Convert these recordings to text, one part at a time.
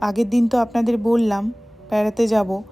আগের দিন তো আপনাদের বললাম, বেড়াতে যাব।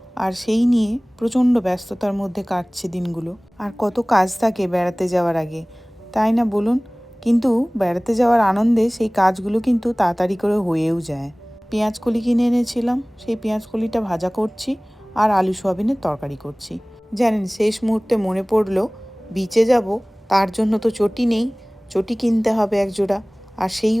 আর সেই নিয়ে প্রচণ্ড ব্যস্ততার মধ্যে কাটছে দিনগুলো। আর কত কাজ থাকে বেড়াতে যাওয়ার আগে, তাই না বলুন? কিন্তু বেড়াতে যাওয়ার আনন্দে সেই কাজগুলো কিন্তু তাড়াতাড়ি করে হয়েও যায়। পেঁয়াজ কলি কিনে এনেছিলাম, সেই পেঁয়াজ কলিটা ভাজা করছি আর আলু সোয়াবিনের তরকারি করছি। জানেন, শেষ মুহূর্তে মনে পড়ল, বিচে যাব, তার জন্য তো চটি নেই, চটি কিনতে হবে এক জোড়া। আর সেই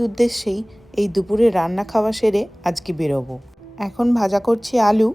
উদ্দেশ্যেই এই দুপুরে রান্না খাওয়া সেরে আজকে বেরোবো। এখন ভাজা করছি আলু।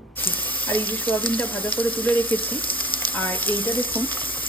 আর এই যে সোয়াবিনটা ভাজা করে তুলে রেখেছি, আর এইটা দেখুন,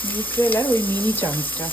নিউট্রেলার ওই মিনি চামচটা।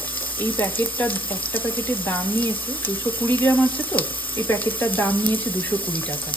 এই প্যাকেটটা, একটা প্যাকেটের দাম নিয়েছে দুশো কুড়ি গ্রাম আছে তো, এই প্যাকেটটার দাম নিয়েছে দুশো কুড়ি টাকা।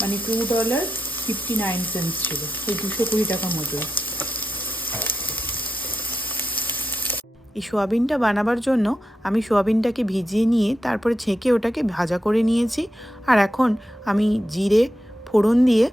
মানে two dollar fifty nine cents ছিল, ওই দুশো কুড়ি টাকা মতো এই সোয়াবিনটা বানাবার জন্য আমি সোয়াবিনটাকে ভিজিয়ে নিয়ে তারপরে ছেঁকে ওটাকে ভাজা করে নিয়েছি। আর এখন আমি জিরে, ফোড়ন দিয়ে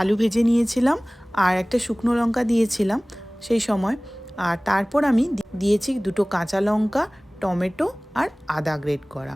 আলু ভেজে নিয়েছিলাম আর একটা শুকনো লঙ্কা দিয়েছিলাম সেই সময়। আর তারপর আমি দিয়েছি দুটো কাঁচা লঙ্কা, টমেটো আর আদা গ্রেট করা।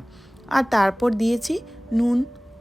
আর তারপর দিয়েছি নুন,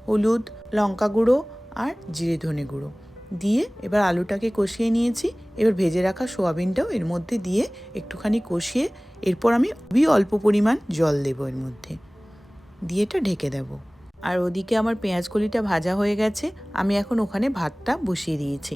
হলুদ, লঙ্কা গুঁড়ো আর জিরে ধনে গুঁড়ো। দিয়ে এবার আলুটাকে কষিয়ে নিয়েছি। এবার ভেজে রাখা সোয়াবিনটাও এর মধ্যে দিয়ে একটুখানি কষিয়ে এরপর আমি খুবই অল্প পরিমাণ জল দেবো এর মধ্যে। দিয়ে এটা ঢেকে দেব। আর ওদিকে আমার পেঁয়াজ কলিটা ভাজা হয়ে গেছে। আমি এখন ওখানে ভাতটা বসিয়ে দিয়েছি।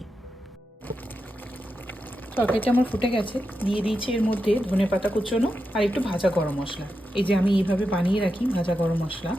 তরকারিটা আমার ফুটে গেছে। দিয়ে দিয়েছি এর মধ্যে ধনে পাতা কুচোনো আর একটু ভাজা গরম মশলা। এই যে আমি এইভাবে বানিয়ে রাখি ভাজা গরম মশলা।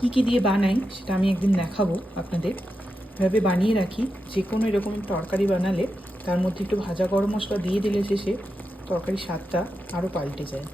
কী কী দিয়ে বানাই সেটা আমি একদিন দেখাবো আপনাদের। এভাবে বানিয়ে রাখি, যে কোনো এরকম তরকারি বানালে তার মধ্যে একটু ভাজা গরম মশলা দিয়ে দিলে শেষে তরকারির স্বাদটা আরও পাল্টে যায়।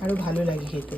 আরও ভালো লাগে খেতে।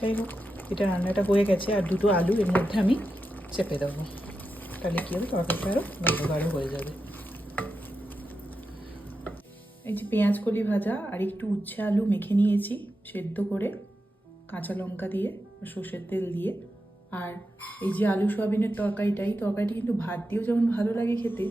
যাই হোক, এটা রান্নাটা হয়ে গেছে আর দুটো আলু এর মধ্যে আমি চেপে দেবো। তাহলে কী হবে? তরকারিটা আরও গাঢ় গাঢ় হয়ে যাবে। এই যে পেঁয়াজ কলি ভাজা আর একটু উচ্ছে আলু মেখে নিয়েছি, সেদ্ধ করে কাঁচা লঙ্কা দিয়ে সর্ষের তেল দিয়ে। আর এই যে আলু সোয়াবিনের তরকারিটা এই তরকারিটা কিন্তু ভাত দিয়েও যেমন ভালো লাগে খেতে,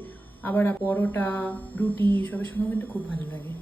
আবার পরোটা, রুটি, এসবের সঙ্গেও কিন্তু খুব ভালো লাগে।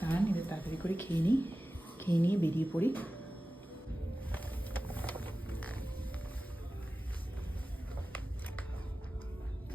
দাঁড়ান, এবার তাড়াতাড়ি করে খেয়ে নিই, খেয়ে নিয়ে বেরিয়ে পড়ি।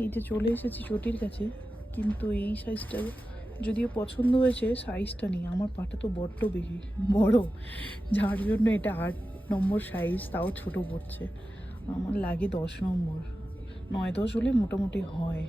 এই যে চলে এসেছি চটির কাছে, কিন্তু এই সাইজটা যদিও পছন্দ হয়েছে সাইজটা নেই। আমার পাটা তো বড্ড বেশি, বড়। যার জন্য এটা আট নম্বর সাইজ তাও ছোট পড়ছে। আমার লাগে দশ নম্বর। নয় দশ হলে মোটামুটি হয়।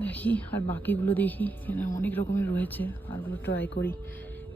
দেখি আর বাকিগুলো দেখি। এখানে অনেক রকমের রয়েছে আরগুলো ট্রাই করি।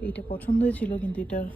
এইটা পছন্দ হয়েছিল কিন্তু এটার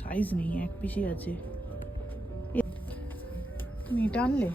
সাইজ নেই এক পিসই আছে। তুমি এটা আনলে?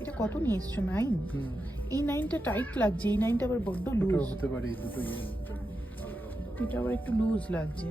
এটা কত নিয়ে এসছো? নাইন এই নাইনটা টাইট লাগছে এই নাইনটা আবার বড্ড লুজ হতে পারে দুটো। এটা আবার একটু লুজ লাগছে।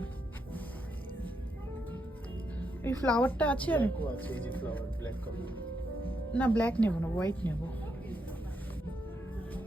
এই ফ্লাওয়ারটা আছে আর Black আছে এই যে ফ্লাওয়ার ব্ল্যাক কালার না ব্ল্যাক নেব না হোয়াইট নেব।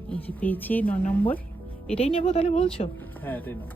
এই যে পেয়েছি ন নম্বর। এটাই নেব তাহলে বলছো? হ্যাঁ এটাই নাও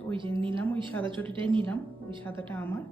ওই যে নিলাম ওই সাদা চটিটাই নিলাম ওই সাদাটা আমার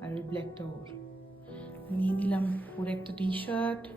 আর ওই ব্ল্যাকটা ওর। নিয়ে নিলাম ওর একটা টি শার্ট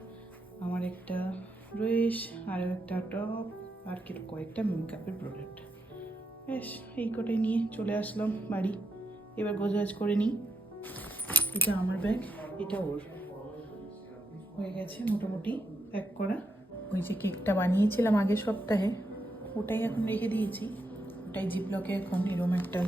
আমার একটা ড্রেস আর একটা টপ আর কয়েকটা মেকআপের প্রোডাক্ট বেশ, এই কটাই নিয়ে চলে আসলাম বাড়ি। এবার গোজাজ করে নিই। এটা আমার ব্যাগ, এটা ওর। হয়ে গেছে মোটামুটি প্যাক করা ওই যে কেকটা বানিয়েছিলাম আগের সপ্তাহে, ওটাই এখন রেখে দিয়েছি। ওটাই জিপলকে এখন এরম একটা,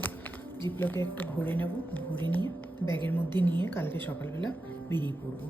জিপলকে একটা ভরে নেব, ভরে নিয়ে ব্যাগের মধ্যে নিয়ে কালকে সকালবেলা বেরিয়ে পড়ব।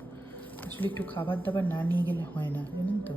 আসলে একটু খাবার দাবার না নিয়ে গেলে হয় না, জানেন তো?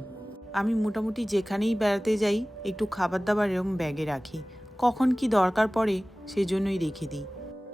আমি মোটামুটি যেখানেই বেড়াতে যাই, একটু খাবার দাবার এরকম ব্যাগে রাখি। কখন কি দরকার পড়ে সেজন্যই রেখে দিই।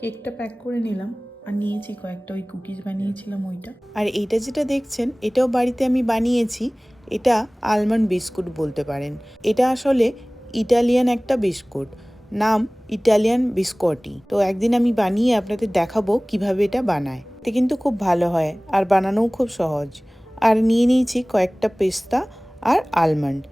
কেকটা প্যাক করে নিলাম আর নিয়েছি কয়েকটা ওই কুকিজ বানিয়েছিলাম ওইটা। আর এইটা যেটা দেখছেন এটাও বাড়িতে আমি বানিয়েছি এটা আলমন্ড বিস্কুট বলতে পারেন। এটা আসলে ইটালিয়ান একটা বিস্কুট নাম ইটালিয়ান বিস্কটি। তো একদিন আমি বানিয়ে আপনাদের দেখাবো কীভাবে এটা বানায়। এতে কিন্তু খুব ভালো হয় আর বানানোও খুব সহজ। আর নিয়ে নিয়েছি কয়েকটা পেস্তা আর আলমন্ড।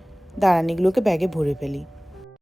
দাঁড়ান এগুলোকে ব্যাগে ভরে ফেলি।